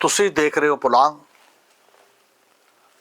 ਤੁਸੀਂ ਦੇਖ ਰਹੇ ਹੋ ਪੁਲਾਂਗ।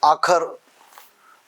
ਆਖਰ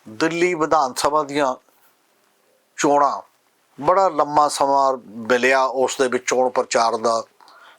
ਦਿੱਲੀ ਵਿਧਾਨ ਸਭਾ ਦੀਆਂ ਚੋਣਾਂ, ਬੜਾ ਲੰਮਾ ਸਮਾਂ ਮਿਲਿਆ ਉਸ ਦੇ ਵਿੱਚ ਚੋਣ ਪ੍ਰਚਾਰ ਦਾ।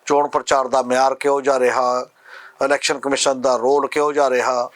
ਚੋਣ ਪ੍ਰਚਾਰ ਦਾ ਮਿਆਰ ਕਿਉਂ ਜਾ ਰਿਹਾ? ਇਲੈਕਸ਼ਨ ਕਮਿਸ਼ਨ ਦਾ ਰੋਲ ਕਿਹੋ ਜਾ ਰਿਹਾ?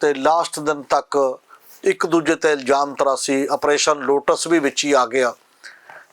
ਤੇ ਲਾਸਟ ਦਿਨ ਤੱਕ ਇੱਕ ਦੂਜੇ ਤੇ ਇਲਜ਼ਾਮ ਤਰਾਸੀ, ਆਪਰੇਸ਼ਨ ਲੋਟਸ ਵੀ ਵਿੱਚ ਹੀ ਆ ਗਿਆ।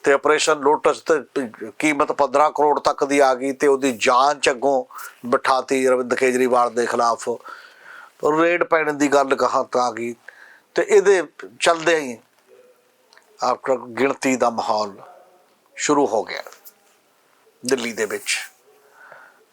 ਤੇ ਆਪਰੇਸ਼ਨ ਲੋਟਸ ਤੇ ਕੀਮਤ 15 ਕਰੋੜ ਤੱਕ ਦੀ ਆ ਗਈ ਤੇ ਉਹਦੀ ਜਾਂਚ ਅੱਗੋਂ ਬਿਠਾਤੀ ਅਰਵਿੰਦ ਕੇਜਰੀਵਾਲ ਦੇ ਖਿਲਾਫ। ਰੇਡ ਪੈਣ ਦੀ ਗੱਲ ਕਹਾਂ ਤਾਂ ਗਈ ਤੇ ਇਹਦੇ ਚਲਦੇ ਹੀ ਆਪਕਾ ਗਿਣਤੀ ਦਾ ਮਾਹੌਲ ਸ਼ੁਰੂ ਹੋ ਗਿਆ ਦਿੱਲੀ ਦੇ ਵਿੱਚ।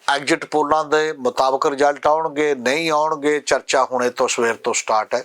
ਐਗਜ਼ਿਟ ਪੋਲਾਂ ਦੇ ਮੁਤਾਬਕ ਰਿਜ਼ਲਟ ਆਉਣਗੇ, ਨਹੀਂ ਆਉਣਗੇ, ਚਰਚਾ ਹੁਣੇ ਤੋਂ ਸਵੇਰ ਤੋਂ ਸਟਾਰਟ ਹੈ।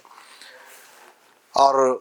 ਔਰ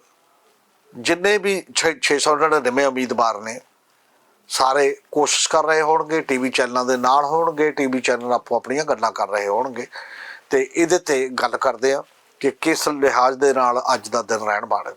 ਜਿੰਨੇ ਵੀ 699 ਉਮੀਦਵਾਰ ਨੇ, ਸਾਰੇ ਕੋਸ਼ਿਸ਼ ਕਰ ਰਹੇ ਹੋਣਗੇ, ਟੀਵੀ ਚੈਨਲਾਂ ਦੇ ਨਾਲ ਹੋਣਗੇ, ਟੀਵੀ ਚੈਨਲ ਆਪੋ ਆਪਣੀਆਂ ਗੱਲਾਂ ਕਰ ਰਹੇ ਹੋਣਗੇ ਤੇ ਇਹਦੇ ਤੇ ਗੱਲ ਕਰਦੇ ਆ ਕਿ ਕਿਸ ਲਿਹਾਜ਼ ਦੇ ਨਾਲ ਅੱਜ ਦਾ ਦਿਨ ਰਹਿਣ ਵਾਲਾ ਹੈ।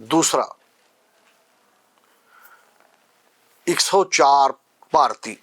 ਦੂਸਰਾ 104 ਭਾਰਤੀ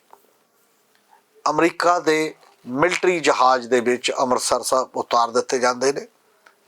ਅਮਰੀਕਾ ਦੇ ਮਿਲਟਰੀ ਜਹਾਜ਼ ਦੇ ਵਿੱਚ ਅੰਮ੍ਰਿਤਸਰ ਸਾਹਿਬ ਉਤਾਰ ਦਿੱਤੇ ਜਾਂਦੇ ਨੇ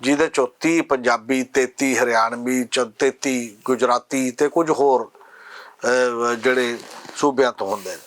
ਜਿਹਦੇ ਚੋਂ 30 ਪੰਜਾਬੀ 33 ਹਰਿਆਣਵੀ, ਚ 33 ਗੁਜਰਾਤੀ ਤੇ ਕੁਝ ਹੋਰ ਜਿਹੜੇ ਸੂਬਿਆਂ ਤੋਂ ਹੁੰਦੇ ਨੇ।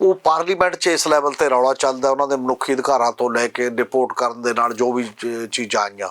ਉਹ ਪਾਰਲੀਮੈਂਟ 'ਚ ਇਸ ਲੈਵਲ ਤੇ ਰੌਲਾ ਚੱਲਦਾ, ਉਹਨਾਂ ਦੇ ਮਨੁੱਖੀ ਅਧਿਕਾਰਾਂ ਤੋਂ ਲੈ ਕੇ ਰਿਪੋਰਟ ਕਰਨ ਦੇ ਨਾਲ ਜੋ ਵੀ ਚੀਜ਼ਾਂ ਆਈਆਂ।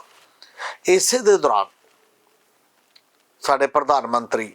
ਇਸੇ ਦੇ ਦੌਰਾਨ ਸਾਡੇ ਪ੍ਰਧਾਨ ਮੰਤਰੀ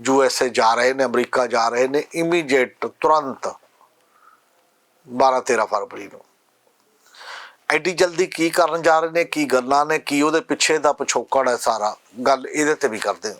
ਯੂ ਐਸ ਏ ਜਾ ਰਹੇ ਨੇ, ਅਮਰੀਕਾ ਜਾ ਰਹੇ ਨੇ ਇਮੀਡੀਏਟ ਤੁਰੰਤ 12 13 ਫਰਵਰੀ ਨੂੰ। ਐਡੀ ਜਲਦੀ ਕੀ ਕਰਨ ਜਾ ਰਹੇ ਨੇ, ਕੀ ਗੱਲਾਂ ਨੇ, ਕੀ ਉਹਦੇ ਪਿੱਛੇ ਦਾ ਪਿਛੋਕੜ ਹੈ ਸਾਰਾ? ਗੱਲ ਇਹਦੇ ਤੇ ਵੀ ਕਰਦੇ ਹਾਂ।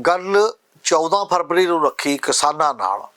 ਗੱਲ 14 ਫਰਵਰੀ ਨੂੰ ਰੱਖੀ ਕਿਸਾਨਾਂ ਨਾਲ।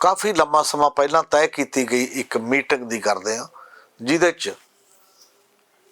ਕਾਫੀ ਲੰਮਾ ਸਮਾਂ ਪਹਿਲਾਂ ਤੈਅ ਕੀਤੀ ਗਈ ਇੱਕ ਮੀਟਿੰਗ ਦੀ ਕਰਦੇ ਆ ਜਿਹਦੇ ਚ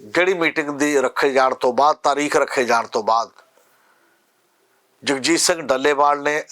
ਜਿਹੜੀ ਮੀਟਿੰਗ ਦੀ ਰੱਖੇ ਜਾਣ ਤੋਂ ਬਾਅਦ, ਤਾਰੀਖ ਰੱਖੇ ਜਾਣ ਤੋਂ ਬਾਅਦ ਜਗਜੀਤ ਸਿੰਘ ਡੱਲੇਵਾਲ ਨੇ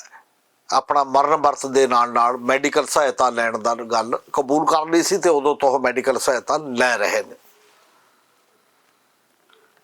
ਆਪਣਾ ਮਰਨ ਵਰਤ ਦੇ ਨਾਲ ਨਾਲ ਮੈਡੀਕਲ ਸਹਾਇਤਾ ਲੈਣ ਦਾ ਗੱਲ ਕਬੂਲ ਕਰ ਲਈ ਸੀ ਤੇ ਉਦੋਂ ਤੋਂ ਉਹ ਮੈਡੀਕਲ ਸਹਾਇਤਾ ਲੈ ਰਹੇ ਨੇ।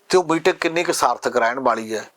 ਤੇ ਉਹ ਮੀਟਿੰਗ ਕਿੰਨੀ ਕੁ ਸਾਰਥਕ ਰਹਿਣ ਵਾਲੀ ਹੈ।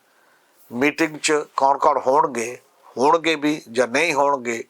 ਮੀਟਿੰਗ 'ਚ ਕੌਣ-ਕੌਣ ਹੋਣਗੇ ਹੋਣਗੇ ਵੀ ਜਾਂ ਨਹੀਂ ਹੋਣਗੇ,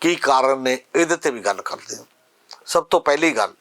ਕੀ ਕਾਰਨ ਨੇ, ਇਹਦੇ ਤੇ ਵੀ ਗੱਲ ਕਰਦੇ ਹਾਂ। ਸਭ ਤੋਂ ਪਹਿਲੀ ਗੱਲ,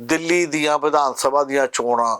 ਦਿੱਲੀ ਦੀਆਂ ਵਿਧਾਨ ਸਭਾ ਦੀਆਂ ਚੋਣਾਂ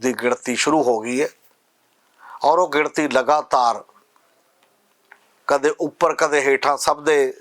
ਦੀ ਗਿਣਤੀ ਸ਼ੁਰੂ ਹੋ ਗਈ ਹੈ। ਔਰ ਉਹ ਗਿਣਤੀ ਲਗਾਤਾਰ ਕਦੇ ਉੱਪਰ, ਕਦੇ ਹੇਠਾਂ, ਸਭ ਦੇ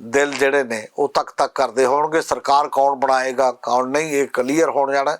ਦਿਲ ਜਿਹੜੇ ਨੇ ਉਹ ਤੱਕ ਤੱਕ ਕਰਦੇ ਹੋਣਗੇ। ਸਰਕਾਰ ਕੌਣ ਬਣਾਏਗਾ, ਕੌਣ ਨਹੀਂ, ਇਹ ਕਲੀਅਰ ਹੋਣ ਜਾਣਾ।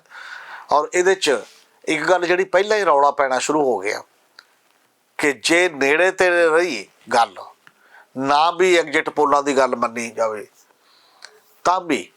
ਔਰ ਇਹਦੇ 'ਚ ਇੱਕ ਗੱਲ ਜਿਹੜੀ ਪਹਿਲਾਂ ਹੀ ਰੌਲਾ ਪੈਣਾ ਸ਼ੁਰੂ ਹੋ ਗਿਆ ਕਿ ਜੇ ਨੇੜੇ ਤੇ ਰਹੀ ਗੱਲ, ਨਾ ਵੀ ਐਗਜ਼ਿਟ ਪੋਲਾਂ ਦੀ ਗੱਲ ਮੰਨੀ ਜਾਵੇ, ਤਾਂ ਵੀ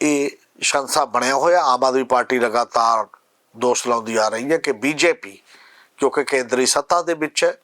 ਇਹ ਸ਼ੰਸਾ ਬਣਿਆ ਹੋਇਆ। ਆਮ ਆਦਮੀ ਪਾਰਟੀ ਲਗਾਤਾਰ ਦੋਸ਼ ਲਾਉਂਦੀ ਆ ਰਹੀ ਹੈ ਕਿ ਬੀਜੇਪੀ, ਕਿਉਂਕਿ ਕੇਂਦਰੀ ਸੱਤਾ ਦੇ ਵਿੱਚ ਹੈ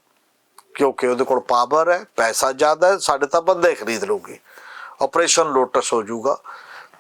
ਕਿਉਂਕਿ ਉਹਦੇ ਕੋਲ ਪਾਵਰ ਹੈ, ਪੈਸਾ ਜ਼ਿਆਦਾ ਹੈ, ਸਾਡੇ ਤਾਂ ਬੰਦੇ ਖਰੀਦ ਲੂਗੀ ਆਪਰੇਸ਼ਨ ਲੋਟਸ ਹੋ ਜਾਊਗਾ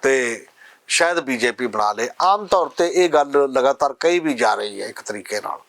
ਤੇ ਸ਼ਾਇਦ ਬੀਜੇਪੀ ਬਣਾ ਲੇ। ਆਮ ਤੌਰ ਤੇ ਇਹ ਗੱਲ ਲਗਾਤਾਰ ਕਹੀ ਵੀ ਜਾ ਰਹੀ ਹੈ ਇੱਕ ਤਰੀਕੇ ਨਾਲ।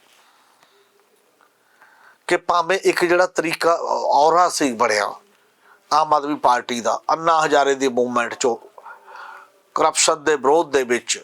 ਕਿ ਭਾਵੇਂ ਇੱਕ ਜਿਹੜਾ ਤਰੀਕਾ, ਔਰਾ ਸੀ ਬਣਿਆ, ਆਮ ਆਦਮੀ ਪਾਰਟੀ ਦਾ, ਅੰਨਾ ਹਜ਼ਾਰੇ ਦੀ ਮੂਵਮੈਂਟ ਚੋਂ ਕਰਪਸ਼ਨ ਦੇ ਵਿਰੋਧ ਦੇ ਵਿੱਚ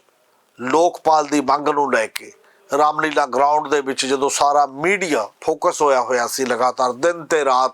ਲੋਕਪਾਲ ਦੀ ਮੰਗ ਨੂੰ ਲੈ ਕੇ ਰਾਮਲੀਲਾ ਗਰਾਊਂਡ ਦੇ ਵਿੱਚ ਜਦੋਂ ਸਾਰਾ ਮੀਡੀਆ ਫੋਕਸ ਹੋਇਆ ਹੋਇਆ ਸੀ, ਲਗਾਤਾਰ ਦਿਨ ਤੇ ਰਾਤ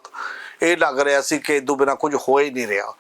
ਇਹ ਲੱਗ ਰਿਹਾ ਸੀ ਕਿ ਇਦੋਂ ਬਿਨਾ ਕੁਝ ਹੋ ਹੀ ਨਹੀਂ ਰਿਹਾ।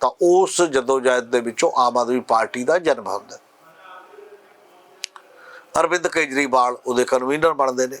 ਤਾਂ ਉਸ ਜਦੋਜਹਿਦ ਦੇ ਵਿੱਚੋਂ ਆਮ ਆਦਮੀ ਪਾਰਟੀ ਦਾ ਜਨਮ ਹੁੰਦਾ। ਅਰਵਿੰਦ ਕੇਜਰੀਵਾਲ ਉਹਦੇ ਕਨਵੀਨਰ ਬਣਦੇ ਨੇ।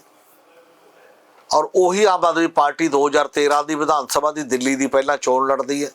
ਔਰ ਉਹੀ ਆਮ ਆਦਮੀ ਪਾਰਟੀ 2013 ਦੀ ਵਿਧਾਨ ਸਭਾ ਦੀ ਦਿੱਲੀ ਦੀ ਪਹਿਲਾਂ ਚੋਣ ਲੜਦੀ ਹੈ।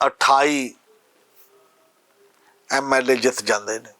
28 ਐਮਐਲਏ ਜਿੱਤ ਜਾਂਦੇ ਨੇ।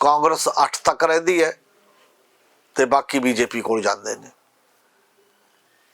ਕਾਂਗਰਸ 8 ਤੱਕ ਰਹਿੰਦੀ ਹੈ ਤੇ ਬਾਕੀ ਬੀਜੇਪੀ ਕੋਲ ਜਾਂਦੇ ਨੇ।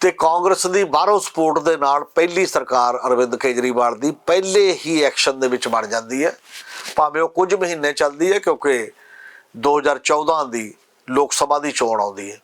ਤੇ ਕਾਂਗਰਸ ਦੀ ਬਾਹਰੋਂ ਸਪੋਰਟ ਦੇ ਨਾਲ ਪਹਿਲੀ ਸਰਕਾਰ ਅਰਵਿੰਦ ਕੇਜਰੀਵਾਲ ਦੀ ਪਹਿਲੇ ਹੀ ਐਕਸ਼ਨ ਦੇ ਵਿੱਚ ਬਣ ਜਾਂਦੀ ਹੈ। ਭਾਵੇਂ ਉਹ ਕੁਝ ਮਹੀਨੇ ਚੱਲਦੀ ਹੈ ਕਿਉਂਕਿ 2014 ਦੀ ਲੋਕ ਸਭਾ ਦੀ ਚੋਣ ਆਉਂਦੀ ਹੈ।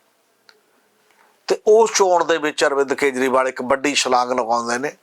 ਤੇ ਉਸ ਚੋਣ ਦੇ ਵਿੱਚ ਅਰਵਿੰਦ ਕੇਜਰੀਵਾਲ ਇੱਕ ਵੱਡੀ ਛਲਾਂਗ ਲਗਾਉਂਦੇ ਨੇ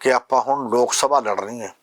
ਕਿ ਆਪਾਂ ਹੁਣ ਲੋਕ ਸਭਾ ਲੜਨੀ ਹੈ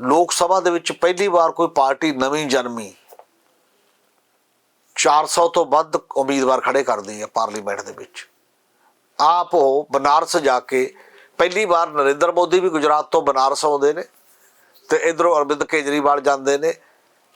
ਲੋਕ ਸਭਾ ਦੇ ਵਿੱਚ ਪਹਿਲੀ ਵਾਰ ਕੋਈ ਪਾਰਟੀ ਨਵੀਂ ਜਨਮੀ। 400 ਤੋਂ ਵੱਧ ਉਮੀਦਵਾਰ ਖੜੇ ਕਰਦੀ ਹੈ ਪਾਰਲੀਮੈਂਟ ਦੇ ਵਿੱਚ। ਆਪ ਉਹ ਬਨਾਰਸ ਜਾ ਕੇ ਪਹਿਲੀ ਵਾਰ ਨਰਿੰਦਰ ਮੋਦੀ ਵੀ ਗੁਜਰਾਤ ਤੋਂ ਬਨਾਰਸ ਆਉਂਦੇ ਨੇ ਤੇ ਇਧਰੋਂ ਅਰਵਿੰਦ ਕੇਜਰੀਵਾਲ ਜਾਂਦੇ ਨੇ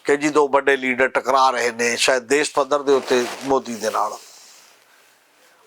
ਕਿ ਜੀ ਦੋ ਵੱਡੇ ਲੀਡਰ ਟਕਰਾ ਰਹੇ ਨੇ, ਸ਼ਾਇਦ ਦੇਸ਼ ਪੱਧਰ ਦੇ ਉੱਤੇ ਮੋਦੀ ਦੇ ਨਾਲ।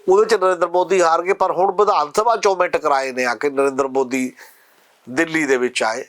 ਉਹਦੇ ਚ ਨਰਿੰਦਰ ਮੋਦੀ ਹਾਰ ਗਏ, ਪਰ ਹੁਣ ਵਿਧਾਨ ਸਭਾ ਚੋਂ ਮੈਂ ਟਕਰਾਏ ਨੇ ਆ ਕੇ ਨਰਿੰਦਰ ਮੋਦੀ ਦਿੱਲੀ ਦੇ ਵਿੱਚ ਆਏ।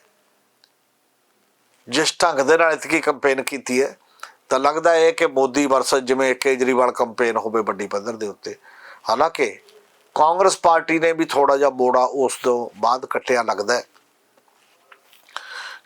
ਜਿਸ ਢੰਗ ਦੇ ਨਾਲ ਇਤਕੀ ਕੰਪੇਨ ਕੀਤੀ ਹੈ, ਤਾਂ ਲੱਗਦਾ ਹੈ ਕਿ ਮੋਦੀ ਵਰਸਸ ਜਿਵੇਂ ਕੇਜਰੀਵਾਲ ਕੰਪੇਨ ਹੋਵੇ ਵੱਡੀ ਪੱਧਰ ਦੇ ਉੱਤੇ। ਹਾਲਾਂਕਿ ਕਾਂਗਰਸ ਪਾਰਟੀ ਨੇ ਵੀ ਥੋੜਾ ਜਿਹਾ ਮੋੜਾ ਉਸ ਤੋਂ ਬਾਅਦ ਕੱਟਿਆ ਲੱਗਦਾ ਹੈ।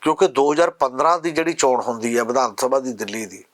ਕਿਉਂਕਿ 2015 ਦੀ ਜਿਹੜੀ ਚੋਣ ਹੁੰਦੀ ਹੈ ਵਿਧਾਨ ਸਭਾ ਦੀ ਦਿੱਲੀ ਦੀ,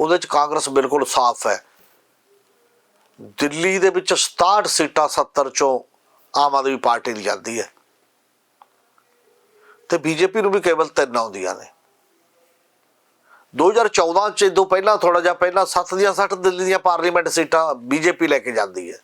ਉਹਦੇ ਚ ਕਾਂਗਰਸ ਬਿਲਕੁਲ ਸਾਫ਼ ਹੈ। ਦਿੱਲੀ ਦੇ ਵਿੱਚ 67 ਸੀਟਾਂ 70 ਚੋਂ ਆਮ ਆਦਮੀ ਪਾਰਟੀ ਦੀ ਜਾਂਦੀ ਹੈ। ਤੇ ਬੀਜੇਪੀ ਨੂੰ ਵੀ ਕੇਵਲ ਤਿੰਨ ਆਉਂਦੀਆਂ ਨੇ। 2014 ਚ ਤੋਂ ਪਹਿਲਾਂ ਥੋੜਾ ਜਿਹਾ ਪਹਿਲਾਂ 7 ਦੀਆਂ 60 ਦਿੱਲੀ ਦੀਆਂ ਪਾਰਲੀਮੈਂਟ ਸੀਟਾਂ ਬੀਜੇਪੀ ਲੈ ਕੇ ਜਾਂਦੀ ਹੈ।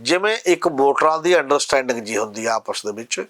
ਜਿਵੇਂ ਇੱਕ ਵੋਟਰਾਂ ਦੀ ਅੰਡਰਸਟੈਂਡਿੰਗ ਜੀ ਹੁੰਦੀ ਆ ਆਪਸ ਦੇ ਵਿੱਚ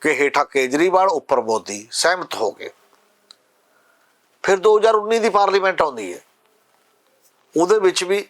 ਕਿ ਹੇਠਾਂ ਕੇਜਰੀਵਾਲ, ਉੱਪਰ ਮੋਦੀ ਸਹਿਮਤ ਹੋ ਗਏ ਫਿਰ 2019 ਦੀ ਪਾਰਲੀਮੈਂਟ ਆਉਂਦੀ ਹੈ। ਉਹਦੇ ਵਿੱਚ ਵੀ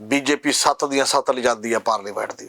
ਬੀਜੇਪੀ 7 ਦੀਆਂ 7 ਲੈ ਜਾਂਦੀ ਹੈ ਪਾਰਲੀਮੈਂਟ ਦੀ।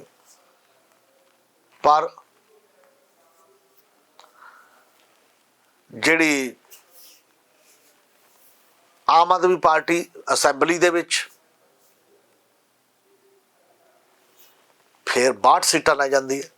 ਪਰ ਜਿਹੜੀ ਆਮ ਆਦਮੀ ਪਾਰਟੀ ਅਸੈਂਬਲੀ ਦੇ ਵਿੱਚ ਫਿਰ 62 ਸੀਟਾਂ ਲੈ ਜਾਂਦੀ ਹੈ।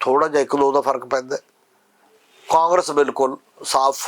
ਥੋੜਾ ਜਿਹਾ ਇੱਕ ਦੋ ਦਾ ਫ਼ਰਕ ਪੈਂਦਾ ਕਾਂਗਰਸ ਬਿਲਕੁਲ ਸਾਫ਼।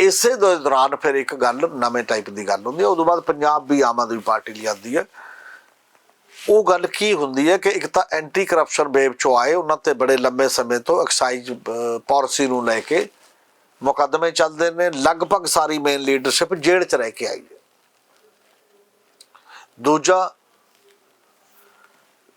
ਇਸੇ ਦੇ ਦੌਰਾਨ ਫਿਰ ਇੱਕ ਗੱਲ, ਨਵੇਂ ਟਾਈਪ ਦੀ ਗੱਲ ਹੁੰਦੀ ਹੈ। ਉਦੋਂ ਬਾਅਦ ਪੰਜਾਬ ਵੀ ਆਮ ਆਦਮੀ ਪਾਰਟੀ ਲਈ ਆਉਂਦੀ ਹੈ। ਉਹ ਗੱਲ ਕੀ ਹੁੰਦੀ ਹੈ ਕਿ ਇੱਕ ਤਾਂ ਐਂਟੀ ਕਰਪਸ਼ਨ ਵੇਵ ਚੋਂ ਆਏ, ਉਹਨਾਂ ਤੇ ਬੜੇ ਲੰਬੇ ਸਮੇਂ ਤੋਂ ਐਕਸਾਈਜ਼ ਪਾਲਿਸੀ ਨੂੰ ਲੈ ਕੇ ਮੁਕੱਦਮੇ ਚੱਲਦੇ ਨੇ, ਲਗਭਗ ਸਾਰੀ ਮੇਨ ਲੀਡਰਸ਼ਿਪ ਜੇਲ੍ਹ 'ਚ ਰਹਿ ਕੇ ਆਈ ਹੈ। ਦੂਜਾ,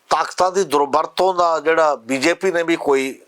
ਤਾਕਤਾਂ ਦੀ ਦੁਰਵਰਤੋਂ ਦਾ ਜਿਹੜਾ ਬੀਜੇਪੀ ਨੇ ਵੀ ਕੋਈ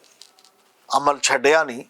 ਅਮਲ ਛੱਡਿਆ ਨਹੀਂ,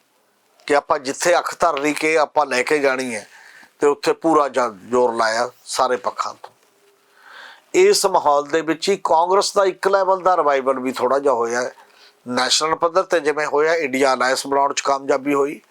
ਕਿ ਆਪਾਂ ਜਿੱਥੇ ਅੱਖ ਧਰ ਲਈ ਕਿ ਆਪਾਂ ਲੈ ਕੇ ਜਾਣੀ ਹੈ, ਤੇ ਉੱਥੇ ਪੂਰਾ ਜਾ- ਜ਼ੋਰ ਲਾਇਆ ਸਾਰੇ ਪੱਖਾਂ ਤੋਂ। ਇਸ ਮਾਹੌਲ ਦੇ ਵਿੱਚ ਹੀ ਕਾਂਗਰਸ ਦਾ ਇੱਕ ਲੈਵਲ ਦਾ ਰਿਵਾਈਵਲ ਵੀ ਥੋੜਾ ਜਿਹਾ ਹੋਇਆ ਨੈਸ਼ਨਲ ਪੱਧਰ ਤੇ ਜਿਵੇਂ ਹੋਇਆ ਇੰਡੀਆ ਅਲਾਈਅੰਸ ਬਣਾਉਣ 'ਚ ਕਾਮਯਾਬੀ ਹੋਈ।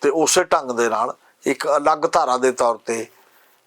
ਤੇ ਉਸੇ ਢੰਗ ਦੇ ਨਾਲ ਇੱਕ ਅਲੱਗ ਧਾਰਾ ਦੇ ਤੌਰ ਤੇ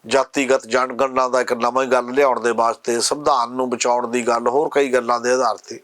ਜਾਤੀਗਤ ਜਨਗਣਨਾ ਦਾ ਇੱਕ ਨਵਾਂ ਹੀ ਗੱਲ ਲਿਆਉਣ ਦੇ ਵਾਸਤੇ, ਸੰਵਿਧਾਨ ਨੂੰ ਬਚਾਉਣ ਦੀ ਗੱਲ, ਹੋਰ ਕਈ ਗੱਲਾਂ ਦੇ ਆਧਾਰ ਤੇ।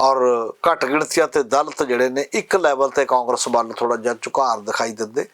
ਔਰ ਘੱਟ ਗਿਣਤੀਆਂ ਤੇ ਦਲਿਤ ਜਿਹੜੇ ਨੇ, ਇੱਕ ਲੈਵਲ ਤੇ ਕਾਂਗਰਸ ਵੱਲ ਥੋੜਾ ਜਿਹਾ ਝੁਕਾਅ ਦਿਖਾਈ ਦਿੰਦੇ।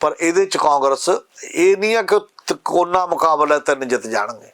ਪਰ ਇਹਦੇ ਚ ਕਾਂਗਰਸ, ਇਹ ਨਹੀਂ ਆ ਕਿ ਤ- ਕੋਨਾ ਮੁਕਾਬਲਾ ਤਿੰਨ ਜਿੱਤ ਜਾਣਗੇ।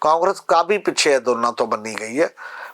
ਕਾਂਗਰਸ ਕਾਫੀ ਪਿੱਛੇ ਹੈ, ਦੋਨਾਂ ਤੋਂ ਬੰਨੀ ਗਈ ਹੈ।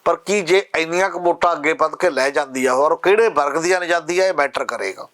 ਪਰ ਕੀ ਜੇ ਇੰਨੀਆਂ ਕੁ ਵੋਟਾਂ ਅੱਗੇ ਵੱਧ ਕੇ ਲੈ ਜਾਂਦੀ ਆ ਔਰ ਕਿਹੜੇ ਵਰਗ ਦੀਆਂ ਲੈ ਜਾਂਦੀ ਹੈ ਇਹ ਮੈਟਰ ਕਰੇਗਾ।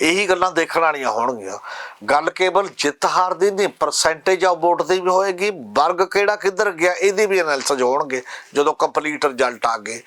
ਇਹੀ ਗੱਲਾਂ ਦੇਖਣ ਵਾਲੀਆਂ ਹੋਣਗੀਆਂ। ਗੱਲ ਕੇਵਲ ਜਿੱਤ ਹਾਰ ਦੀ ਨਹੀਂ ਪਰਸੈਂਟੇਜ ਆਫ ਵੋਟ ਦੀ ਵੀ ਹੋਏਗੀ, ਵਰਗ ਕਿਹੜਾ ਕਿੱਧਰ ਗਿਆ, ਇਹਦੀ ਵੀ ਐਨਾਲਿਸਿਸ ਹੋਣਗੇ, ਜਦੋਂ ਕੰਪਲੀਟ ਰਿਜ਼ਲਟ ਆ ਗਏ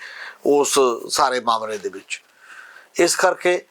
ਉਸ ਸਾਰੇ ਮਾਮਲੇ ਦੇ ਵਿੱਚ। ਇਸ ਕਰਕੇ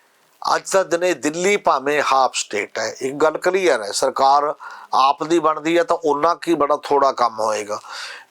ਅੱਜ ਦਾ ਦਿਨੇ ਦਿੱਲੀ ਭਾਵੇਂ ਹਾਫ ਸਟੇਟ ਹੈ। ਇੱਕ ਗੱਲ ਕਲੀਅਰ ਹੈ, ਸਰਕਾਰ ਆਪ ਦੀ ਬਣਦੀ ਹੈ ਤਾਂ ਉਹਨਾਂ ਕੀ ਬੜਾ ਥੋੜਾ ਕੰਮ ਹੋਏਗਾ।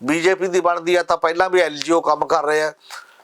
ਬੀਜੇਪੀ ਦੀ ਬਣਦੀ ਹੈ ਤਾਂ ਪਹਿਲਾਂ ਵੀ ਐਲਜੀਓ ਕੰਮ ਕਰ ਰਹੇ ਹੈ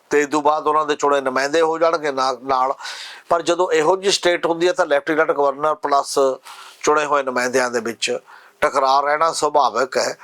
ਤੇ ਇਸ ਤੋਂ ਬਾਅਦ ਉਹਨਾਂ ਦੇ ਚੁਣੇ ਨੁਮਾਇੰਦੇ ਹੋ ਜਾਣਗੇ ਨਾ- ਨਾਲ। ਪਰ ਜਦੋਂ ਇਹੋ ਜਿਹੀ ਸਟੇਟ ਹੁੰਦੀ ਹੈ ਤਾਂ ਲੈਫਟੀਨੈਂਟ ਗਵਰਨਰ ਪਲੱਸ ਚੁਣੇ ਹੋਏ ਨੁਮਾਇੰਦਿਆਂ ਦੇ ਵਿੱਚ ਟਕਰਾਅ ਰਹਿਣਾ ਸੁਭਾਵਿਕ ਹੈ।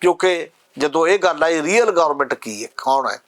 ਕਿਉਂਕਿ ਜਦੋਂ ਇਹ ਗੱਲ ਆਈ ਰੀਅਲ ਗਵਰਨਮੈਂਟ ਕੀ ਹੈ? ਕੌਣ ਹੈ?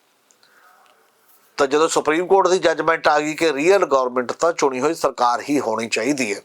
ਤਾਂ ਜਦੋਂ ਸੁਪਰੀਮ ਕੋਰਟ ਦੀ ਜੱਜਮੈਂਟ ਆ ਗਈ ਕਿ ਰੀਅਲ ਗਵਰਨਮੈਂਟ ਤਾਂ ਚੁਣੀ ਹੋਈ ਸਰਕਾਰ ਹੀ ਹੋਣੀ ਚਾਹੀਦੀ ਹੈ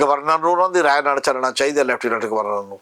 ਗਵਰਨਰ ਨੂੰ ਉਹਨਾਂ ਦੀ رائے ਨਾਲ ਚੱਲਣਾ ਚਾਹੀਦਾ ਲੈਫਟੀਨੈਂਟ ਗਵਰਨਰ ਨੂੰ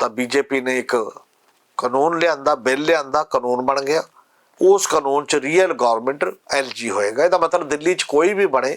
ਤਾਂ ਬੀਜੇਪੀ ਨੇ ਇੱਕ ਕਾਨੂੰਨ ਲਿਆਂਦਾ ਬਿੱਲ ਲਿਆਂਦਾ ਕਾਨੂੰਨ ਬਣ ਗਿਆ ਉਸ ਕਾਨੂੰਨ ਚ ਰੀਅਲ ਗਵਰਨਮੈਂਟ ਐਲਜੀ ਹੋਏਗਾ ਇਹਦਾ ਮਤਲਬ ਦਿੱਲੀ ਚ ਕੋਈ ਵੀ ਬਣੇ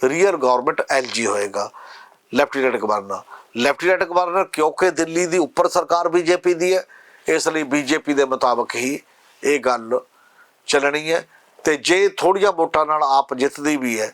ਰੀਅਲ ਗਵਰਨਮੈਂਟ ਐਲਜੀ ਹੋਏਗਾ ਲੈਫਟੀਨੈਂਟ ਗਵਰਨਰ ਲੈਫਟੀਨੈਂਟ ਗਵਰਨਰ ਕਿਉਂਕਿ ਦਿੱਲੀ ਦੀ ਉੱਪਰ ਸਰਕਾਰ ਬੀਜੇਪੀ ਦੀ ਹੈ ਇਸ ਲਈ ਬੀਜੇਪੀ ਦੇ ਮੁਤਾਬਕ ਹੀ ਇਹ ਗੱਲ ਚੱਲਣੀ ਹੈ ਤੇ ਜੇ ਥੋੜੀਆਂ ਵੋਟਾਂ ਨਾਲ ਆਪ ਜਿੱਤਦੀ ਵੀ ਹੈ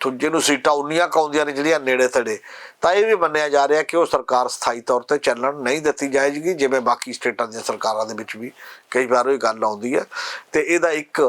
ਤੋ ਨੂੰ ਸੀਟਾਂ ਉਨੀਆਂ ਕੁ ਆਉਂਦੀਆਂ ਨੇ ਜਿਹੜੀਆਂ ਨੇੜੇ ਤੇੜੇ, ਤਾਂ ਇਹ ਵੀ ਮੰਨਿਆ ਜਾ ਰਿਹਾ ਕਿ ਉਹ ਸਰਕਾਰ ਸਥਾਈ ਤੌਰ ਤੇ ਚੱਲਣ ਨਹੀਂ ਦਿੱਤੀ ਜਾਏਗੀ, ਜਿਵੇਂ ਬਾਕੀ ਸਟੇਟਾਂ ਦੀਆਂ ਸਰਕਾਰਾਂ ਦੇ ਵਿੱਚ ਵੀ ਕਈ ਵਾਰ ਉਹ ਗੱਲ ਆਉਂਦੀ ਹੈ। ਤੇ ਇਹਦਾ ਇੱਕ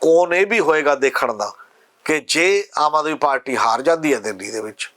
ਕੋਨ ਇਹ ਵੀ ਹੋਏਗਾ ਦੇਖਣ ਦਾ ਕਿ ਜੇ ਆਮ ਆਦਮੀ ਪਾਰਟੀ ਹਾਰ ਜਾਂਦੀ ਹੈ ਦਿੱਲੀ ਦੇ ਵਿੱਚ,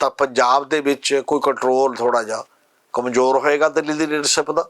ਤਾਂ ਪੰਜਾਬ ਦੇ ਵਿੱਚ ਕੋਈ ਕੰਟਰੋਲ ਥੋੜਾ ਜਿਹਾ ਕਮਜ਼ੋਰ ਹੋਏਗਾ ਦਿੱਲੀ ਦੀ ਲੀਡਰਸ਼ਿਪ ਦਾ।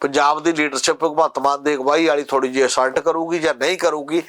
ਪੰਜਾਬ ਦੀ ਲੀਡਰਸ਼ਿਪ ਭਗਵੰਤ ਮਾਨ ਦੀ ਅਗਵਾਈ ਵਾਲੀ ਥੋੜੀ ਜਿਹੀ ਅਸਲਟ ਕਰੂਗੀ ਜਾਂ ਨਹੀਂ ਕਰੂਗੀ,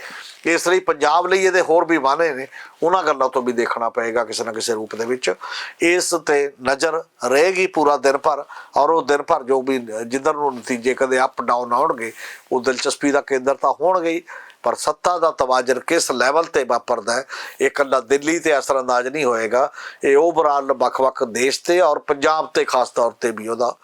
ਇਸ ਲਈ ਪੰਜਾਬ ਲਈ ਇਹਦੇ ਹੋਰ ਵੀ ਵਾਅਦੇ ਨੇ, ਉਹਨਾਂ ਗੱਲਾਂ ਤੋਂ ਵੀ ਦੇਖਣਾ ਪਏਗਾ ਕਿਸੇ ਨਾ ਕਿਸੇ ਰੂਪ ਦੇ ਵਿੱਚ। ਇਸ ਤੇ ਨਜ਼ਰ ਰਹੇਗੀ ਪੂਰਾ ਦਿਨ ਭਰ, ਔਰ ਉਹ ਦਿਨ ਭਰ ਜੋ ਵੀ ਜਿੱਧਰ ਨੂੰ ਨਤੀਜੇ ਕਦੇ ਅਪ ਡਾਊਨ ਆਉਣਗੇ, ਉਹ ਦਿਲਚਸਪੀ ਦਾ ਕੇਂਦਰ ਤਾਂ ਹੋਣਗੇ ਹੀ, ਪਰ ਸੱਤਾ ਦਾ ਤਵਾਜ਼ਨ ਕਿਸ ਲੈਵਲ ਤੇ ਵਾਪਰਦਾ ਹੈ, ਇਹ ਇਕੱਲਾ ਦਿੱਲੀ ਤੇ ਅਸਰਅੰਦਾਜ਼ ਨਹੀਂ ਹੋਏਗਾ, ਇਹ ਓਵਰਆਲ ਵੱਖ-ਵੱਖ ਦੇਸ਼ ਤੇ ਔਰ ਪੰਜਾਬ ਤੇ ਖਾਸ ਤੌਰ ਤੇ ਵੀ ਉਹਦਾ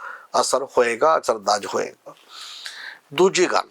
ਅਸਰ ਹੋਏਗਾ ਅਸਰਦਾਜ਼ ਹੋਏਗਾ। ਦੂਜੀ ਗੱਲ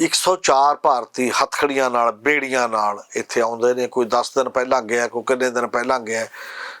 104 ਭਾਰਤੀ ਹੱਥਕੜੀਆਂ ਨਾਲ, ਬੇੜੀਆਂ ਨਾਲ ਇੱਥੇ ਆਉਂਦੇ ਨੇ। ਕੋਈ 10 ਦਿਨ ਪਹਿਲਾਂ ਗਿਆ, ਕੋਈ ਕਿੰਨੇ ਦਿਨ ਪਹਿਲਾਂ ਗਿਆ,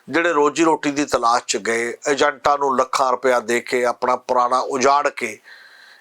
ਜਿਹੜੇ ਰੋਜੀ ਰੋਟੀ ਦੀ ਤਲਾਸ਼ 'ਚ ਗਏ, ਏਜੰਟਾਂ ਨੂੰ ਲੱਖਾਂ ਰੁਪਇਆ ਦੇ ਕੇ ਆਪਣਾ ਪੁਰਾਣਾ ਉਜਾੜ ਕੇ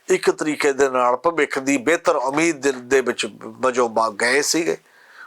ਇੱਕ ਤਰੀਕੇ ਦੇ ਨਾਲ ਭਵਿੱਖ ਦੀ ਬਿਹਤਰ ਉਮੀਦ ਦੇ- ਦੇ ਵਿੱਚ ਵਜੋਂ ਬਾ ਗਏ ਸੀਗੇ।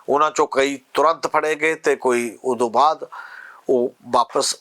ਉਹਨਾਂ ਚੋਂ ਕਈ ਤੁਰੰਤ ਫੜੇ ਗਏ ਤੇ ਕੋਈ ਉਦੋਂ ਬਾਅਦ ਉਹ ਵਾਪਸ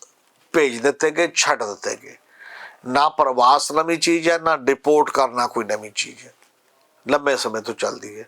ਭੇਜ ਦਿੱਤੇ ਗਏ, ਛੱਡ ਦਿੱਤੇ ਗਏ। ਨਾ ਪ੍ਰਵਾਸ ਨਵੀਂ ਚੀਜ਼ ਹੈ, ਨਾ ਡਿਪੋਰਟ ਕਰਨਾ ਕੋਈ ਨਵੀਂ ਚੀਜ਼ ਹੈ। ਲੰਬੇ ਸਮੇਂ ਤੋਂ ਚੱਲਦੀ ਹੈ।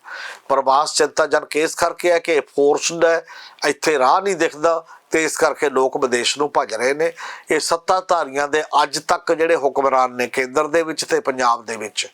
ਪ੍ਰਵਾਸ ਚਿੰਤਾ ਜਨ ਕੇਸ ਕਰਕੇ ਹੈ ਕਿ ਫੋਰਸਡ ਹੈ, ਇੱਥੇ ਰਾਹ ਨਹੀਂ ਦਿਖਦਾ ਤੇ ਇਸ ਕਰਕੇ ਲੋਕ ਵਿਦੇਸ਼ ਨੂੰ ਭੱਜ ਰਹੇ ਨੇ। ਇਹ ਸੱਤਾਧਾਰੀਆਂ ਦੇ ਅੱਜ ਤੱਕ ਜਿਹੜੇ ਹੁਕਮਰਾਨ ਨੇ ਕੇਂਦਰ ਦੇ ਵਿੱਚ ਤੇ ਪੰਜਾਬ ਦੇ ਵਿੱਚ,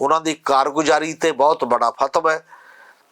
ਉਹਨਾਂ ਦੀ ਕਾਰਗੁਜ਼ਾਰੀ ਤੇ ਬਹੁਤ ਬੜਾ ਫਤਵ ਹੈ।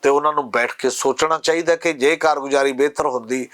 ਤੇ ਉਹਨਾਂ ਨੂੰ ਬੈਠ ਕੇ ਸੋਚਣਾ ਚਾਹੀਦਾ ਕਿ ਜੇ ਕਾਰਗੁਜ਼ਾਰੀ ਬਿਹਤਰ ਹੁੰਦੀ,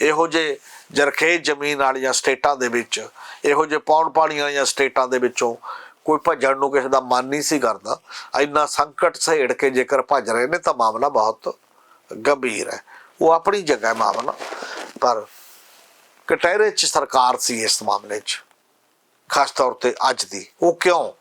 ਇਹੋ ਜੇ ਜਰਖੇਜ਼ ਜ਼ਮੀਨ ਵਾਲੀਆਂ ਸਟੇਟਾਂ ਦੇ ਵਿੱਚ, ਇਹੋ ਜਿਹੇ ਪੌਣ ਪਾਣੀ ਵਾਲੀਆਂ ਸਟੇਟਾਂ ਦੇ ਵਿੱਚੋਂ ਕੋਈ ਭੱਜਣ ਨੂੰ ਕਿਸੇ ਦਾ ਮਨ ਨਹੀਂ ਸੀ ਕਰਦਾ। ਇੰਨਾ ਸੰਕਟ ਸਹੇੜ ਕੇ ਜੇਕਰ ਭੱਜ ਰਹੇ ਨੇ ਤਾਂ ਮਾਮਲਾ ਬਹੁਤ ਗੰਭੀਰ ਹੈ। ਉਹ ਆਪਣੀ ਜਗ੍ਹਾ ਹੈ ਮਾਮਲਾ। ਪਰ ਕਟਹਿਰੇ 'ਚ ਸਰਕਾਰ ਸੀ ਇਸ ਮਾਮਲੇ 'ਚ। ਖਾਸ ਤੌਰ ਤੇ ਅੱਜ ਦੀ। ਉਹ ਕਿਉਂ?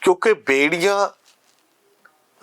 ਕਿਉਂਕਿ ਬੇੜੀਆਂ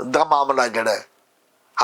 ਦਾ ਮਾਮਲਾ ਜਿਹੜਾ ਹੈ,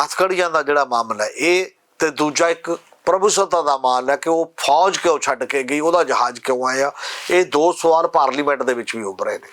ਹੱਥਕੜੀਆਂ ਦਾ ਜਿਹੜਾ ਮਾਮਲਾ ਇਹ ਤੇ ਦੂਜਾ ਇੱਕ ਪ੍ਰਭੂਸੱਤਾ ਦਾ ਮਾਮਲਾ ਹੈ ਕਿ ਉਹ ਫੌਜ ਕਿਉਂ ਛੱਡ ਕੇ ਗਈ, ਉਹਦਾ ਜਹਾਜ਼ ਕਿਉਂ ਆਇਆ? ਇਹ ਦੋ ਸਵਾਲ ਪਾਰਲੀਮੈਂਟ ਦੇ ਵਿੱਚ ਵੀ ਉੱਭਰੇ ਨੇ।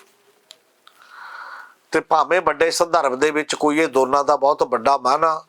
ਤੇ ਭਾਵੇਂ ਵੱਡੇ ਸੰਦਰਭ ਦੇ ਵਿੱਚ ਕੋਈ ਇਹ ਦੋਨਾਂ ਦਾ ਬਹੁਤ ਵੱਡਾ ਮਾਨਾ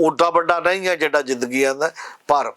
ਓਡਾ ਵੱਡਾ ਨਹੀਂ ਹੈ ਜਿਹੜਾ ਜ਼ਿੰਦਗੀਆਂ ਦਾ ਪਰ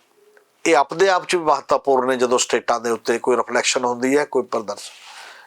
ਇਹ ਆਪਦੇ ਆਪ ਚ ਵੀ ਮਹੱਤਵਪੂਰਨ ਨੇ ਜਦੋਂ ਸਟੇਟਾਂ ਦੇ ਉੱਤੇ ਕੋਈ ਰਿਫਲੈਕਸ਼ਨ ਹੁੰਦੀ ਹੈ, ਕੋਈ ਪ੍ਰਦਰਸ਼ਨ।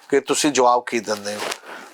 ਕਿ ਤੁਸੀਂ ਜਵਾਬ ਕੀ ਦਿੰਦੇ ਹੋ?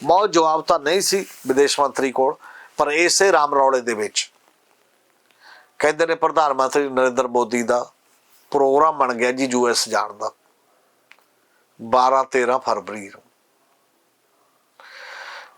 ਬਹੁਤ ਜਵਾਬ ਤਾਂ ਨਹੀਂ ਸੀ ਵਿਦੇਸ਼ ਮੰਤਰੀ ਕੋਲ, ਪਰ ਇਸੇ ਰਾਮ ਰੌਲੇ ਦੇ ਵਿੱਚ ਕਹਿੰਦੇ ਨੇ ਪ੍ਰਧਾਨ ਮੰਤਰੀ ਨਰਿੰਦਰ ਮੋਦੀ ਦਾ ਪ੍ਰੋਗਰਾਮ ਬਣ ਗਿਆ ਜੀ ਯੂਐਸ ਜਾਣ ਦਾ। 12 13 ਫਰਵਰੀ ਨੂੰ।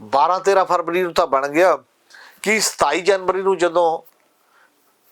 12 13 ਫਰਵਰੀ ਨੂੰ ਤਾਂ ਬਣ ਗਿਆ ਕਿ 27 ਜਨਵਰੀ ਨੂੰ ਜਦੋਂ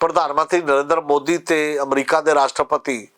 ਪ੍ਰਧਾਨ ਮੰਤਰੀ ਨਰਿੰਦਰ ਮੋਦੀ ਤੇ ਅਮਰੀਕਾ ਦੇ ਰਾਸ਼ਟਰਪਤੀ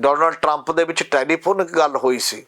ਡੋਨਲਡ ਟਰੰਪ ਦੇ ਵਿੱਚ ਟੈਲੀਫੋਨਿਕ ਗੱਲ ਹੋਈ ਸੀ।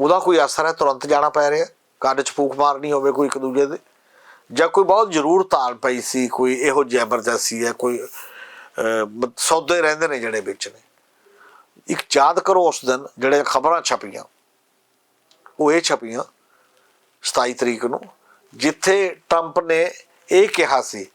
ਉਹਦਾ ਕੋਈ ਅਸਰ ਹੈ? ਤੁਰੰਤ ਜਾਣਾ ਪੈ ਰਿਹਾ। ਕੰਨ 'ਚ ਫੂਕ ਮਾਰਨੀ ਹੋਵੇ ਕੋਈ ਇੱਕ ਦੂਜੇ ਦੇ। ਜਾਂ ਕੋਈ ਬਹੁਤ ਜ਼ਰੂਰ ਤਾਲ ਪਈ ਸੀ, ਕੋਈ ਇਹੋ ਜਿਹੀ ਐਮਰਜੈਂਸੀ ਹੈ, ਕੋਈ ਸੌਦੇ ਰਹਿੰਦੇ ਨੇ ਜਿਹੜੇ ਵਿੱਚ ਨੇ। ਇੱਕ ਯਾਦ ਕਰੋ ਉਸ ਦਿਨ ਜਿਹੜੇ ਖਬਰਾਂ ਛਪੀਆਂ। ਉਹ ਇਹ ਛਪੀਆਂ 27 ਤਰੀਕ ਨੂੰ, ਜਿੱਥੇ ਟਰੰਪ ਨੇ ਇਹ ਕਿਹਾ ਸੀ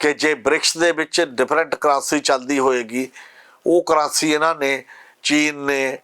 ਕਿ ਜੇ ਬ੍ਰਿਕਸ ਦੇ ਵਿੱਚ ਡਿਫਰੈਂਟ ਕਰੰਸੀ ਚੱਲਦੀ ਹੋਏਗੀ, ਉਹ ਕਰੰਸੀ ਇਹਨਾਂ ਨੇ ਚੀਨ ਨੇ,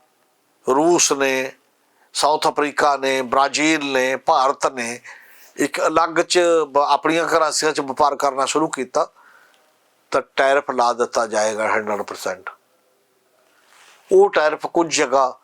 ਰੂਸ ਨੇ, ਸਾਊਥ ਅਫਰੀਕਾ ਨੇ, ਬ੍ਰਾਜ਼ੀਲ ਨੇ, ਭਾਰਤ ਨੇ ਇੱਕ ਅਲੱਗ ਚ ਆਪਣੀਆਂ ਕਰੰਸੀਆਂ ਚ ਵਪਾਰ ਕਰਨਾ ਸ਼ੁਰੂ ਕੀਤਾ, ਤਾਂ ਟੈਰਿਫ ਲਾ ਦਿੱਤਾ ਜਾਏਗਾ 100% ਉਹ ਟੈਰਿਫ ਕੁਝ ਜਗ੍ਹਾ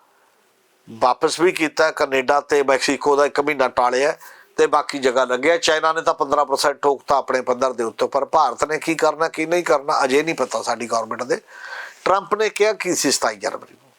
ਵਾਪਸ ਵੀ ਕੀਤਾ, ਕੈਨੇਡਾ ਤੇ ਮੈਕਸੀਕੋ ਦਾ ਇੱਕ ਮਹੀਨਾ ਟਾਲਿਆ ਤੇ ਬਾਕੀ ਜਗ੍ਹਾ ਲੱਗਿਆ ਚਾਈਨਾ ਨੇ ਤਾਂ 15% ਠੋਕਤਾ ਆਪਣੇ ਪੱਧਰ ਦੇ ਉੱਤੇ, ਪਰ ਭਾਰਤ ਨੇ ਕੀ ਕਰਨਾ, ਕੀ ਨਹੀਂ ਕਰਨਾ, ਅਜੇ ਨਹੀਂ ਪਤਾ ਸਾਡੀ ਗਵਰਨਮੈਂਟ ਦੇ। ਟਰੰਪ ਨੇ ਕਿਹਾ ਕੀ ਸੀ 27 ਜਨਵਰੀ ਨੂੰ?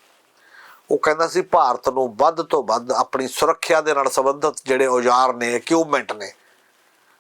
ਉਹ ਕਹਿੰਦਾ ਸੀ ਭਾਰਤ ਨੂੰ ਵੱਧ ਤੋਂ ਵੱਧ ਆਪਣੀ ਸੁਰੱਖਿਆ ਦੇ ਨਾਲ ਸੰਬੰਧਿਤ ਜਿਹੜੇ ਔਜ਼ਾਰ ਨੇ ਇਕਵਿਪਮੈਂਟ ਨੇ,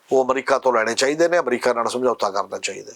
ਉਹ ਅਮਰੀਕਾ ਤੋਂ ਲੈਣੇ ਚਾਹੀਦੇ ਨੇ, ਅਮਰੀਕਾ ਨਾਲ ਸਮਝੌਤਾ ਕਰਨਾ ਚਾਹੀਦਾ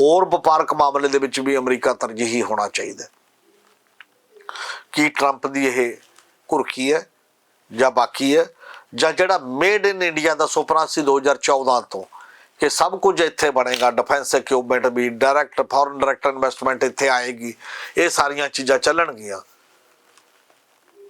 ਹੋਰ ਵਪਾਰਕ ਮਾਮਲੇ ਦੇ ਵਿੱਚ ਵੀ ਅਮਰੀਕਾ ਤਰਜੀਹੀ ਹੋਣਾ ਚਾਹੀਦਾ ਕੀ ਟਰੰਪ ਦੀ ਇਹ ਕੁਰਕੀ ਹੈ ਜਾਂ ਬਾਕੀ ਹੈ? ਜਾਂ ਜਿਹੜਾ ਮੇਡ ਇਨ ਇੰਡੀਆ ਦਾ ਸੁਪਨਾ ਸੀ 2014 ਤੋਂ, ਕਿ ਸਭ ਕੁਝ ਇੱਥੇ ਬਣੇਗਾ ਡਿਫੈਂਸ ਇਕਵਿਪਮੈਂਟ ਵੀ ਡਾਇਰੈਕਟ ਫੋਰਨ ਡਾਇਰੈਕਟ ਇਨਵੈਸਟਮੈਂਟ ਇੱਥੇ ਆਏਗੀ, ਇਹ ਸਾਰੀਆਂ ਚੀਜ਼ਾਂ ਚੱਲਣਗੀਆਂ।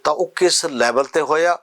ਤਾਂ ਉਹ ਕਿਸ ਲੈਵਲ ਤੇ ਹੋਇਆ,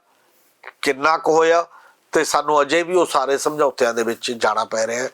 ਕਿੰਨਾ ਕੁ ਹੋਇਆ, ਤੇ ਸਾਨੂੰ ਅਜੇ ਵੀ ਉਹ ਸਾਰੇ ਸਮਝੌਤਿਆਂ ਦੇ ਵਿੱਚ ਜਾਣਾ ਪੈ ਰਿਹਾ ਹੈ।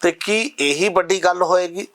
ਤੇ ਕੀ ਇਹੀ ਵੱਡੀ ਗੱਲ ਹੋਏਗੀ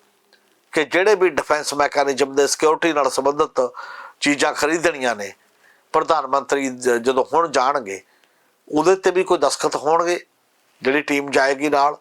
ਕਿ ਜਿਹੜੇ ਵੀ ਡਿਫੈਂਸ ਮੈਕੈਨਿਜ਼ਮ ਦੇ ਸਿਕਿਉਰਿਟੀ ਨਾਲ ਸੰਬੰਧਿਤ ਚੀਜ਼ਾਂ ਖਰੀਦਣੀਆਂ ਨੇ, ਪ੍ਰਧਾਨ ਮੰਤਰੀ ਜਦੋਂ ਹੁਣ ਜਾਣਗੇ, ਉਹਦੇ ਤੇ ਵੀ ਕੋਈ ਦਸਖਤ ਹੋਣਗੇ, ਜਿਹੜੀ ਟੀਮ ਜਾਏਗੀ ਨਾਲ,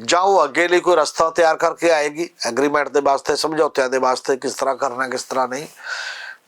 ਜਾਂ ਉਹ ਅੱਗੇ ਲਈ ਕੋਈ ਰਸਤਾ ਤਿਆਰ ਕਰਕੇ ਆਏਗੀ ਐਗਰੀਮੈਂਟ ਦੇ ਵਾਸਤੇ, ਸਮਝੌਤਿਆਂ ਦੇ ਵਾਸਤੇ ਕਿਸ ਤਰ੍ਹਾਂ ਕਰਨਾ, ਕਿਸ ਤਰ੍ਹਾਂ ਨਹੀਂ।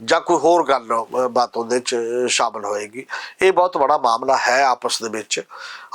ਜਾਂ ਕੋਈ ਹੋਰ ਗੱਲ ਬਾਤ ਉਹਦੇ ਚ ਸ਼ਾਮਲ ਹੋਏਗੀ। ਇਹ ਬਹੁਤ ਬੜਾ ਮਾਮਲਾ ਹੈ ਆਪਸ ਦੇ ਵਿੱਚ।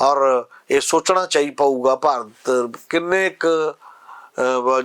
ਔਰ ਇਹ ਸੋਚਣਾ ਚਾਹੀ ਪਊਗਾ ਭਾਰਤ ਕਿੰਨੇ ਕੁ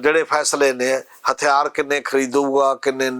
ਜਿਹੜੇ ਫੈਸਲੇ ਨੇ, ਹਥਿਆਰ ਕਿੰਨੇ ਖਰੀਦੂਗਾ, ਕਿੰਨੇ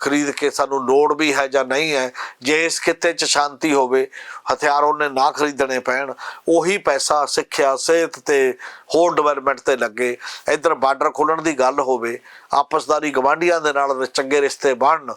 ਖਰੀਦ ਕੇ ਸਾਨੂੰ ਲੋੜ ਵੀ ਹੈ ਜਾਂ ਨਹੀਂ ਹੈ, ਜੇ ਇਸ ਖਿੱਤੇ 'ਚ ਸ਼ਾਂਤੀ ਹੋਵੇ, ਹਥਿਆਰ ਉਹਨੇ ਨਾ ਖਰੀਦਣੇ ਪੈਣ, ਉਹੀ ਪੈਸਾ ਸਿੱਖਿਆ, ਸਿਹਤ ਤੇ ਹੋਰ ਡਿਵੈਲਪਮੈਂਟ ਤੇ ਲੱਗੇ। ਇਧਰ ਬਾਰਡਰ ਖੋਲਣ ਦੀ ਗੱਲ ਹੋਵੇ, ਆਪਸਦਾਰੀ ਗਵਾਂਢੀਆਂ ਦੇ ਨਾਲ ਚੰਗੇ ਰਿਸ਼ਤੇ ਬਣਨ,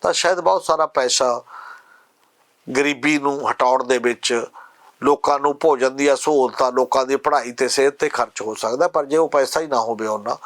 ਤਾਂ ਸ਼ਾਇਦ ਬਹੁਤ ਸਾਰਾ ਪੈਸਾ ਗਰੀਬੀ ਨੂੰ ਹਟਾਉਣ ਦੇ ਵਿੱਚ ਲੋਕਾਂ ਨੂੰ ਭੋਜਨ ਦੀਆਂ ਸਹੂਲਤਾਂ, ਲੋਕਾਂ ਦੀ ਪੜ੍ਹਾਈ ਤੇ ਸਿਹਤ ਤੇ ਖਰਚ ਹੋ ਸਕਦਾ, ਪਰ ਜੇ ਉਹ ਪੈਸਾ ਹੀ ਨਾ ਹੋਵੇ ਉਹਨਾਂ,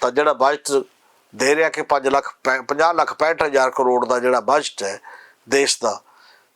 ਤਾਂ ਜਿਹੜਾ ਬਜਟ ਦੇ ਰਿਹਾ ਕਿ 5 ਲੱਖ ਪੈ- 50 ਲੱਖ 65000 ਕਰੋੜ ਦਾ ਜਿਹੜਾ ਬਜਟ ਹੈ ਦੇਸ਼ ਦਾ,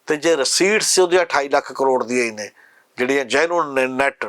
ਤੇ ਜੇ ਰਸੀਟਸ ਉਹਦੀਆਂ 28 ਲੱਖ ਕਰੋੜ ਦੀਆਂ ਹੀ ਨੇ, ਜਿਹੜੀਆਂ ਜੈਨੂਨ ਨੈਟ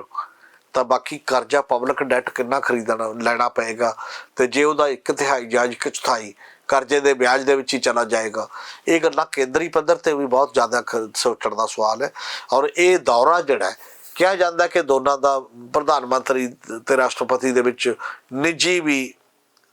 ਤਾਂ ਬਾਕੀ ਕਰਜ਼ਾ ਪਬਲਿਕ ਡੈਟ ਕਿੰਨਾ ਖਰੀਦਣਾ, ਲੈਣਾ ਪਏਗਾ, ਤੇ ਜੇ ਉਹਦਾ ਇੱਕ ਤਿਹਾਈ ਜਾਂ ਇੱਕ ਚੌਥਾਈ ਕਰਜ਼ੇ ਦੇ ਵਿਆਜ ਦੇ ਵਿੱਚ ਹੀ ਚਲਾ ਜਾਏਗਾ। ਇਹ ਗੱਲਾਂ ਕੇਂਦਰੀ ਪੱਧਰ ਤੇ ਵੀ ਬਹੁਤ ਜ਼ਿਆਦਾ ਖ- ਸੋਚਣ ਦਾ ਸਵਾਲ ਹੈ, ਔਰ ਇਹ ਦੌਰਾ ਜਿਹੜਾ ਕਿਹਾ ਜਾਂਦਾ ਕਿ ਦੋਨਾਂ ਦਾ ਪ੍ਰਧਾਨ ਮੰਤਰੀ ਤੇ ਰਾਸ਼ਟਰਪਤੀ ਦੇ ਵਿੱਚ ਨਿੱਜੀ ਵੀ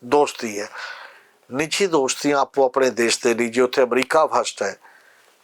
ਦੋਸਤੀ ਹੈ। ਨਿੱਜੀ ਦੋਸਤੀਆਂ ਆਪੋ ਆਪਣੇ ਦੇਸ਼ ਦੇ ਲਈ, ਜੇ ਉੱਥੇ ਅਮਰੀਕਾ ਫਸਟ ਹੈ,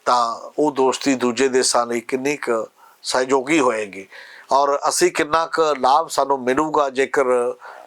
ਤਾਂ ਉਹ ਦੋਸਤੀ ਦੂਜੇ ਦੇਸ਼ਾਂ ਲਈ ਕਿੰਨੀ ਕੁ ਸਹਿਯੋਗੀ ਹੋਏਗੀ। ਔਰ ਅਸੀਂ ਕਿੰਨਾ ਕੁ ਲਾਭ ਸਾਨੂੰ ਮਿਲੂਗਾ ਜੇਕਰ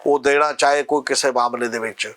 ਉਹ ਦੇਣਾ ਚਾਹੇ ਕੋਈ ਕਿਸੇ ਮਾਮਲੇ ਦੇ ਵਿੱਚ।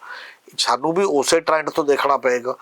ਸਾਨੂੰ ਵੀ ਉਸੇ ਟ੍ਰੈਂਡ ਤੋਂ ਦੇਖਣਾ ਪਏਗਾ।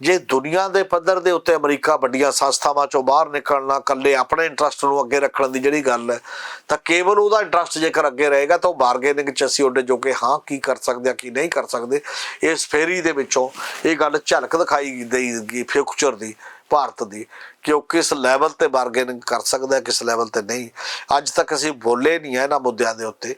ਜੇ ਦੁਨੀਆ ਦੇ ਪੱਧਰ ਦੇ ਉੱਤੇ ਅਮਰੀਕਾ ਵੱਡੀਆਂ ਸੰਸਥਾਵਾਂ ਚੋਂ ਬਾਹਰ ਨਿਕਲਣਾ, ਇਕੱਲੇ ਆਪਣੇ ਇੰਟਰਸਟ ਨੂੰ ਅੱਗੇ ਰੱਖਣ ਦੀ ਜਿਹੜੀ ਗੱਲ ਹੈ, ਤਾਂ ਕੇਵਲ ਉਹਦਾ ਇੰਟਰਸਟ ਜੇਕਰ ਅੱਗੇ ਰਹੇਗਾ, ਤਾਂ ਉਹ ਬਾਰਗੇਨਿੰਗ ਚ ਅਸੀਂ ਉਹਦੇ ਜੋ ਕਿ ਹਾਂ, ਕੀ ਕਰ ਸਕਦੇ ਆ, ਕੀ ਨਹੀਂ ਕਰ ਸਕਦੇ, ਇਸ ਫੇਰੀ ਦੇ ਵਿੱਚੋਂ ਇਹ ਗੱਲ ਝਲਕ ਦਿਖਾਈ ਦੇਗੀ ਫਿਊਚਰ ਦੀ, ਭਾਰਤ ਦੀ, ਕਿ ਉਹ ਕਿਸ ਲੈਵਲ ਤੇ ਬਾਰਗੇਨਿੰਗ ਕਰ ਸਕਦਾ ਕਿਸ ਲੈਵਲ ਤੇ ਨਹੀਂ। ਅੱਜ ਤੱਕ ਅਸੀਂ ਬੋਲੇ ਨਹੀਂ ਹੈ ਇਹਨਾਂ ਮੁੱਦਿਆਂ ਦੇ ਉੱਤੇ।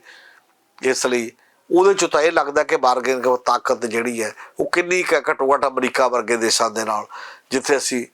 ਇਸ ਲਈ ਉਹਦੇ ਚ ਤਾਂ ਇਹ ਲੱਗਦਾ ਕਿ ਬਾਰਗੇਨਿੰਗ ਤਾਕਤ ਜਿਹੜੀ ਹੈ, ਉਹ ਕਿੰਨੀ ਕੁ ਘੱਟੋ ਘੱਟ ਅਮਰੀਕਾ ਵਰਗੇ ਦੇਸ਼ਾਂ ਦੇ ਨਾਲ, ਜਿੱਥੇ ਅਸੀਂ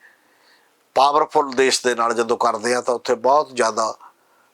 ਪਾਵਰਫੁਲ ਦੇਸ਼ ਦੇ ਨਾਲ ਜਦੋਂ ਕਰਦੇ ਆ ਤਾਂ ਉੱਥੇ ਬਹੁਤ ਜ਼ਿਆਦਾ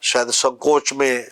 ਸ਼ਾਇਦ ਸੰਕੋਚਮੇ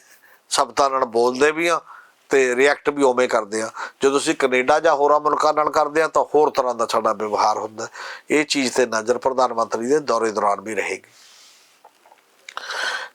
ਸ਼ਬਦਾਂ ਨਾਲ ਬੋਲਦੇ ਵੀ ਆ ਤੇ ਰਿਐਕਟ ਵੀ ਉਵੇਂ ਕਰਦੇ ਆ ਜਦੋਂ ਅਸੀਂ ਕੈਨੇਡਾ ਜਾਂ ਹੋਰਾਂ ਮੁਲਕਾਂ ਨਾਲ ਕਰਦੇ ਆ ਤਾਂ ਹੋਰ ਤਰ੍ਹਾਂ ਦਾ ਸਾਡਾ ਵਿਵਹਾਰ ਹੁੰਦਾ ਇਹ ਚੀਜ਼ ਤੇ ਨਜ਼ਰ ਪ੍ਰਧਾਨ ਮੰਤਰੀ ਦੇ ਦੌਰੇ ਦੌਰਾਨ ਵੀ ਰਹੇਗੀ।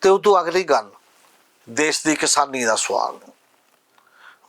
ਤੇ ਉਹ ਤੋਂ ਅਗਲੀ ਗੱਲ, ਦੇਸ਼ ਦੀ ਕਿਸਾਨੀ ਦਾ ਸਵਾਲ।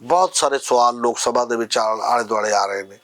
ਬਹੁਤ ਸਾਰੇ ਸਵਾਲ ਲੋਕ ਸਭਾ ਦੇ ਵਿੱਚ ਆਲ- ਆਲੇ ਦੁਆਲੇ ਆ ਰਹੇ ਨੇ।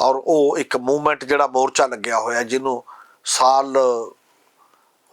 ਔਰ ਉਹ ਇੱਕ ਮੂਵਮੈਂਟ ਜਿਹੜਾ ਮੋਰਚਾ ਲੱਗਿਆ ਹੋਇਆ, ਜਿਹਨੂੰ ਸਾਲ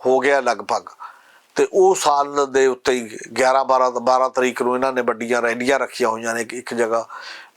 ਹੋ ਗਿਆ ਲਗਭਗ। ਤੇ ਉਹ ਸਾਲ ਦੇ ਉੱਤੇ ਹੀ 11 12 12 ਤਰੀਕ ਨੂੰ ਇਹਨਾਂ ਨੇ ਵੱਡੀਆਂ ਰੈਲੀਆਂ ਰੱਖੀਆਂ ਹੋਈਆਂ ਨੇ। ਇੱਕ- ਇੱਕ ਜਗ੍ਹਾ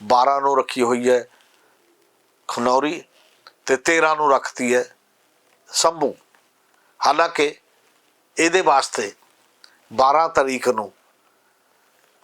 12 ਨੂੰ ਰੱਖੀ ਹੋਈ ਹੈ ਖਨੌਰੀ ਤੇ 13 ਨੂੰ ਰੱਖਤੀ ਹੈ ਸੰਭੂ। ਹਾਲਾਂਕਿ ਇਹਦੇ ਵਾਸਤੇ 12 ਤਰੀਕ ਨੂੰ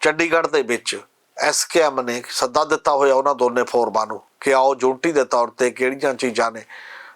ਚੰਡੀਗੜ੍ਹ ਦੇ ਵਿੱਚ ਐਸਕੇਐਮ ਨੇ ਸੱਦਾ ਦਿੱਤਾ ਹੋਇਆ ਉਹਨਾਂ ਦੋਨੇ ਫੋਰਮਾਂ ਨੂੰ ਕਿ ਆਓ ਜੁਨਟੀ ਦੇ ਤੌਰ ਤੇ ਕਿਹੜੀਆਂ ਚੀਜ਼ਾਂ ਨੇ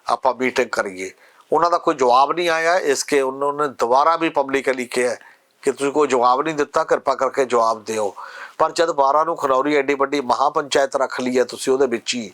ਆਪਾਂ ਮੀਟਿੰਗ ਕਰੀਏ। ਉਹਨਾਂ ਦਾ ਕੋਈ ਜਵਾਬ ਨਹੀਂ ਆਇਆ। ਇਸ ਕੇ ਉਹਨਾਂ ਨੇ ਦੁਬਾਰਾ ਵੀ ਪਬਲਿਕਲੀ ਕਿਹਾ ਕਿ ਤੁਸੀਂ ਕੋਈ ਜਵਾਬ ਨਹੀਂ ਦਿੱਤਾ, ਕਿਰਪਾ ਕਰਕੇ ਜਵਾਬ ਦਿਓ। ਪਰ ਜਦ 12 ਨੂੰ ਖਨੌਰੀ ਐਡੀ ਵੱਡੀ ਮਹਾ ਪੰਚਾਇਤ ਰੱਖ ਲਈ ਹੈ ਤੁਸੀਂ ਉਹਦੇ ਵਿੱਚ ਹੀ,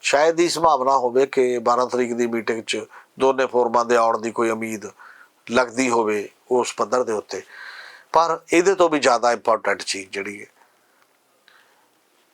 ਸ਼ਾਇਦ ਹੀ ਸੰਭਾਵਨਾ ਹੋਵੇ ਕਿ 12 ਤਰੀਕ ਦੀ ਮੀਟਿੰਗ 'ਚ ਦੋਨੇ ਫੋਰਮਾਂ ਦੇ ਆਉਣ ਦੀ ਕੋਈ ਉਮੀਦ ਲੱਗਦੀ ਹੋਵੇ ਉਸ ਪੱਧਰ ਦੇ ਉੱਤੇ। ਪਰ ਇਹਦੇ ਤੋਂ ਵੀ ਜ਼ਿਆਦਾ ਇੰਪੋਰਟੈਂਟ ਚੀਜ਼ ਜਿਹੜੀ ਹੈ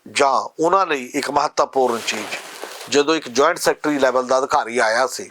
ਜਾਂ ਉਹਨਾਂ ਲਈ ਇੱਕ ਮਹੱਤਵਪੂਰਨ ਚੀਜ਼ ਜਦੋਂ ਇੱਕ ਜੁਆਇੰਟ ਸੈਕਟਰੀ ਲੈਵਲ ਦਾ ਅਧਿਕਾਰੀ ਆਇਆ ਸੀ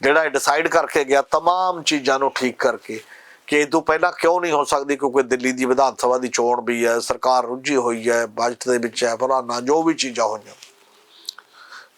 ਜਿਹੜਾ ਇਹ ਡਿਸਾਈਡ ਕਰਕੇ ਗਿਆ तमाम ਚੀਜ਼ਾਂ ਨੂੰ ਠੀਕ ਕਰਕੇ ਕਿ ਇਹ ਤੋਂ ਪਹਿਲਾਂ ਕਿਉਂ ਨਹੀਂ ਹੋ ਸਕਦੀ ਕਿਉਂਕਿ ਦਿੱਲੀ ਦੀ ਵਿਧਾਨ ਸਭਾ ਦੀ ਚੋਣ ਵੀ ਹੈ ਸਰਕਾਰ ਰੁੱਝੀ ਹੋਈ ਹੈ ਬਜਟ ਦੇ ਵਿੱਚ ਹੈ ਫਲਾਨਾ ਜੋ ਵੀ ਚੀਜ਼ਾਂ ਹੋਈਆਂ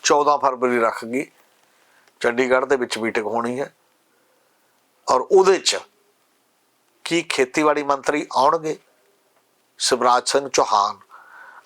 14 ਫਰਵਰੀ ਰੱਖ ਗਈ ਚੰਡੀਗੜ੍ਹ ਦੇ ਵਿੱਚ ਮੀਟਿੰਗ ਹੋਣੀ ਹੈ ਔਰ ਉਹਦੇ 'ਚ ਕੀ ਖੇਤੀਬਾੜੀ ਮੰਤਰੀ ਆਉਣਗੇ ਸਿਵਰਾਜ ਸਿੰਘ ਚੌਹਾਨ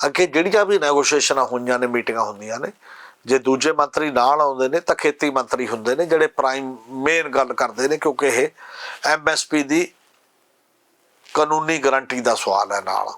ਅੱਗੇ ਜਿਹੜੀਆਂ ਵੀ ਨੈਗੋਸ਼ੀਏਸ਼ਨਾਂ ਹੋਈਆਂ ਨੇ ਮੀਟਿੰਗਾਂ ਹੁੰਦੀਆਂ ਨੇ, ਜੇ ਦੂਜੇ ਮੰਤਰੀ ਨਾਲ ਆਉਂਦੇ ਨੇ ਤਾਂ ਖੇਤੀ ਮੰਤਰੀ ਹੁੰਦੇ ਨੇ ਜਿਹੜੇ ਪ੍ਰਾਈਮ ਮੇਨ ਗੱਲ ਕਰਦੇ ਨੇ ਕਿਉਂਕਿ ਇਹ ਐਮਐਸਪੀ ਦੀ ਕਾਨੂੰਨੀ ਗਾਰੰਟੀ ਦਾ ਸਵਾਲ ਹੈ ਨਾਲ।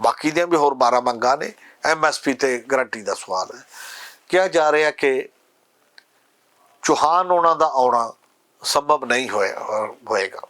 ਬਾਕੀ ਦੀਆਂ ਵੀ ਹੋਰ 12 ਮੰਗਾਂ ਨੇ ਐਮਐਸਪੀ ਤੇ ਗਾਰੰਟੀ ਦਾ ਸਵਾਲ ਹੈ। ਕਿਹਾ ਜਾ ਰਿਹਾ ਕਿ ਚੌਹਾਨ ਉਹਨਾਂ ਦਾ ਆਉਣਾ ਸੰਭਵ ਨਹੀਂ ਹੋਇਆ, ਹੋਏਗਾ।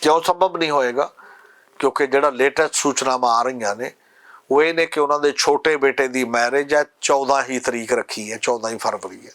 ਕਿਉਂ ਸੰਭਵ ਨਹੀਂ ਹੋਏਗਾ? ਕਿਉਂਕਿ ਜਿਹੜਾ ਲੇਟੈਸਟ ਸੂਚਨਾਵਾਂ ਆ ਰਹੀਆਂ ਨੇ ਉਹ ਇਹ ਨੇ ਕਿ ਉਹਨਾਂ ਦੇ ਛੋਟੇ ਬੇਟੇ ਦੀ ਮੈਰਿਜ ਹੈ 14 ਹੀ ਤਰੀਕ ਰੱਖੀ ਹੈ 14 ਹੀ ਫਰਵਰੀ ਹੈ।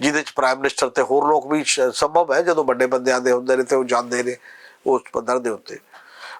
ਜਿਹਦੇ ਚ ਪ੍ਰਾਈਮ ਮਿਨਿਸਟਰ ਤੇ ਹੋਰ ਲੋਕ ਵੀ ਸੰਭਵ ਹੈ, ਜਦੋਂ ਵੱਡੇ ਬੰਦਿਆਂ ਦੇ ਹੁੰਦੇ ਨੇ ਤੇ ਉਹ ਜਾਂਦੇ ਨੇ ਉਸ ਪੱਧਰ ਦੇ ਉੱਤੇ।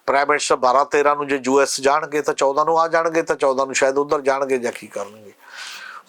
ਪ੍ਰਾਈਮ ਮਿਨਿਸਟਰ 12 13 ਨੂੰ ਜੇ ਯੂਐਸ ਜਾਣਗੇ ਤਾਂ 14 ਨੂੰ ਆ ਜਾਣਗੇ, ਤਾਂ 14 ਨੂੰ ਸ਼ਾਇਦ ਉਧਰ ਜਾਣਗੇ ਜਾਂ ਕੀ ਕਰਨਗੇ।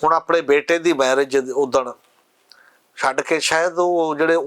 ਹੁਣ ਆਪਣੇ ਬੇਟੇ ਦੀ ਮੈਰਿਜ ਉਦਣ ਛੱਡ ਕੇ ਸ਼ਾਇਦ ਉਹ ਜਿਹੜੇ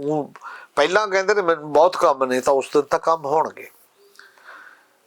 ਪਹਿਲਾਂ ਕਹਿੰਦੇ ਨੇ, ਮੈਨੂੰ ਬਹੁਤ ਕੰਮ ਨੇ ਤਾਂ ਉਸ ਦਿਨ ਤਾਂ ਕੰਮ ਹੋਣਗੇ।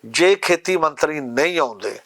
ਜੇ ਖੇਤੀ ਮੰਤਰੀ ਨਹੀਂ ਆਉਂਦੇ,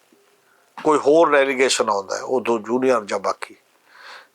ਕੋਈ ਹੋਰ ਰੈਲੀਗੇਸ਼ਨ ਆਉਂਦਾ ਉਹ ਦੋ ਜੂਨੀਅਰ ਜਾਂ ਬਾਕੀ,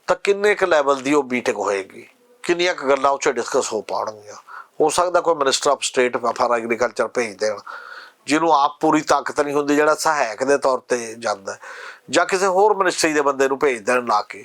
ਤਾਂ ਕਿੰਨੇ ਕੁ ਲੈਵਲ ਦੀ ਉਹ ਮੀਟਿੰਗ ਹੋਏਗੀ? ਕਿੰਨੀਆਂ ਕੁ ਗੱਲਾਂ ਉੱਥੇ ਡਿਸਕਸ ਹੋ ਪਾਉਣਗੀਆਂ? ਹੋ ਸਕਦਾ ਕੋਈ minister of state for agriculture ਭੇਜ ਦੇਣ, ਜਿਹਨੂੰ ਆਪ ਪੂਰੀ ਤਾਕਤ ਨਹੀਂ ਹੁੰਦੀ, ਜਿਹੜਾ ਸਹਾਇਕ ਦੇ ਤੌਰ ਤੇ ਜਾਂਦਾ ਜਾਂ ਕਿਸੇ ਹੋਰ ਮਿਨਿਸਟਰੀ ਦੇ ਬੰਦੇ ਨੂੰ ਭੇਜ ਦੇਣ ਲਾ ਕੇ।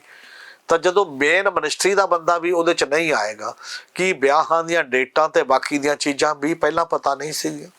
ਤਾਂ ਜਦੋਂ ਮੇਨ ਮਿਨਿਸਟਰੀ ਦਾ ਬੰਦਾ ਵੀ ਉਹਦੇ ਚ ਨਹੀਂ ਆਏਗਾ, ਕਿ ਵਿਆਹਾਂ ਦੀਆਂ ਡੇਟਾਂ ਤੇ ਬਾਕੀ ਦੀਆਂ ਚੀਜ਼ਾਂ ਵੀ ਪਹਿਲਾਂ ਪਤਾ ਨਹੀਂ ਸੀਗੀਆਂ?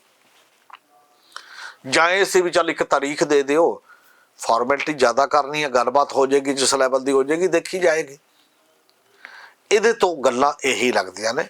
ਜਾਂ ਇਹ ਸੀ ਵੀ ਚੱਲ ਇੱਕ ਤਾਰੀਖ ਦੇ ਦਿਓ ਫਾਰਮੈਲਿਟੀ ਜ਼ਿਆਦਾ ਕਰਨੀ ਹੈ ਗੱਲਬਾਤ ਹੋ ਜਾਏਗੀ, ਜਿਸ ਲੈਵਲ ਦੀ ਹੋ ਜਾਏਗੀ, ਦੇਖੀ ਜਾਏਗੀ। ਇਹਦੇ ਤੋਂ ਗੱਲਾਂ ਇਹੀ ਲੱਗਦੀਆਂ ਨੇ,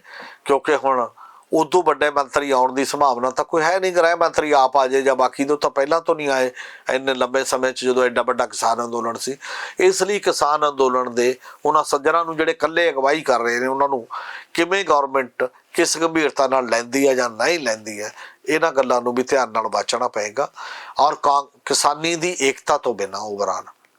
ਕਿਉਂਕਿ ਹੁਣ ਉਦੋਂ ਵੱਡੇ ਮੰਤਰੀ ਆਉਣ ਦੀ ਸੰਭਾਵਨਾ ਤਾਂ ਕੋਈ ਹੈ ਨਹੀਂ, ਗ੍ਰਹਿ ਮੰਤਰੀ ਆਪ ਆ ਜਾਏ ਜਾਂ ਬਾਕੀ ਤੋਂ ਤਾਂ ਪਹਿਲਾਂ ਤੋਂ ਨਹੀਂ ਆਏ, ਇੰਨੇ ਲੰਬੇ ਸਮੇਂ 'ਚ ਜਦੋਂ ਐਡਾ ਵੱਡਾ ਕਿਸਾਨ ਅੰਦੋਲਨ ਸੀ। ਇਸ ਲਈ ਕਿਸਾਨ ਅੰਦੋਲਨ ਦੇ ਉਹਨਾਂ ਸੱਜਣਾਂ ਨੂੰ ਜਿਹੜੇ ਇਕੱਲੇ ਅਗਵਾਈ ਕਰ ਰਹੇ ਨੇ, ਉਹਨਾਂ ਨੂੰ ਕਿਵੇਂ ਗਵਰਨਮੈਂਟ ਕਿਸ ਗੰਭੀਰਤਾ ਨਾਲ ਲੈਂਦੀ ਹੈ ਜਾਂ ਨਹੀਂ ਲੈਂਦੀ ਹੈ ਇਹਨਾਂ ਗੱਲਾਂ ਨੂੰ ਵੀ ਧਿਆਨ ਨਾਲ ਬਾਚਣਾ ਪਏਗਾ ਔਰ ਕਾਂ- ਕਿਸਾਨੀ ਦੀ ਏਕਤਾ ਤੋਂ ਬਿਨਾਂ ਓਵਰਆਲ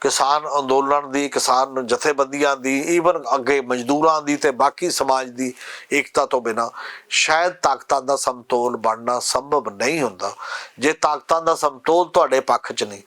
ਕਿਸਾਨ ਅੰਦੋਲਨ ਦੀ, ਕਿਸਾਨ ਜਥੇਬੰਦੀਆਂ ਦੀ ਈਵਨ ਅੱਗੇ ਮਜ਼ਦੂਰਾਂ ਦੀ ਤੇ ਬਾਕੀ ਸਮਾਜ ਦੀ ਏਕਤਾ ਤੋਂ ਬਿਨਾ ਸ਼ਾਇਦ ਤਾਕਤਾਂ ਦਾ ਸਮਤੋਲ ਬਣਨਾ ਸੰਭਵ ਨਹੀਂ ਹੁੰਦਾ। ਜੇ ਤਾਕਤਾਂ ਦਾ ਸਮਤੋਲ ਤੁਹਾਡੇ ਪੱਖ 'ਚ ਨਹੀਂ,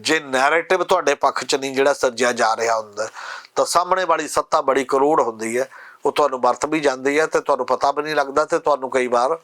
ਜੇ ਨੈਰੇਟਿਵ ਤੁਹਾਡੇ ਪੱਖ 'ਚ ਨਹੀਂ ਜਿਹੜਾ ਸਿਰਜਿਆ ਜਾ ਰਿਹਾ ਹੁੰਦਾ, ਤਾਂ ਸਾਹਮਣੇ ਵਾਲੀ ਸੱਤਾ ਬੜੀ ਕਰੋੜ ਹੁੰਦੀ ਹੈ, ਉਹ ਤੁਹਾਨੂੰ ਵਰਤ ਵੀ ਜਾਂਦੀ ਹੈ ਤੇ ਤੁਹਾਨੂੰ ਪਤਾ ਵੀ ਨਹੀਂ ਲੱਗਦਾ ਤੇ ਤੁਹਾਨੂੰ ਕਈ ਵਾਰ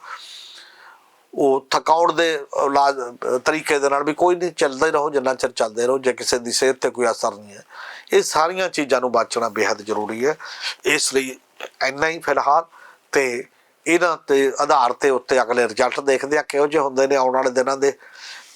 ਉਹ ਥਕਾਉਣ ਦੇ ਇਲਾਜ, ਤਰੀਕੇ ਦੇ ਨਾਲ ਵੀ ਕੋਈ ਨਹੀਂ ਚੱਲਦੇ ਰਹੋ, ਜਿੰਨਾ ਚਿਰ ਚੱਲਦੇ ਰਹੋ, ਜੇ ਕਿਸੇ ਦੀ ਸਿਹਤ ਤੇ ਕੋਈ ਅਸਰ ਨਹੀਂ ਹੈ। ਇਹ ਸਾਰੀਆਂ ਚੀਜ਼ਾਂ ਨੂੰ ਬਚਣਾ ਬੇहद ਜ਼ਰੂਰੀ ਹੈ। ਇਸ ਲਈ ਇੰਨਾ ਹੀ ਫਿਲਹਾਲ ਤੇ ਇਹਨਾਂ ਤੇ ਆਧਾਰ ਤੇ ਉੱਤੇ ਅਗਲੇ ਰਿਜ਼ਲਟ ਦੇਖਦੇ ਆ, ਕਿਹੋ ਜਿਹੇ ਹੁੰਦੇ ਨੇ ਆਉਣ ਵਾਲੇ ਦਿਨਾਂ ਦੇ।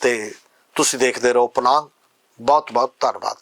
ਤੇ ਤੁਸੀਂ ਦੇਖਦੇ ਰਹੋ ਪਲਾਂਗ ਬਹੁਤ ਬਹੁਤ ਧੰਨਵਾਦ।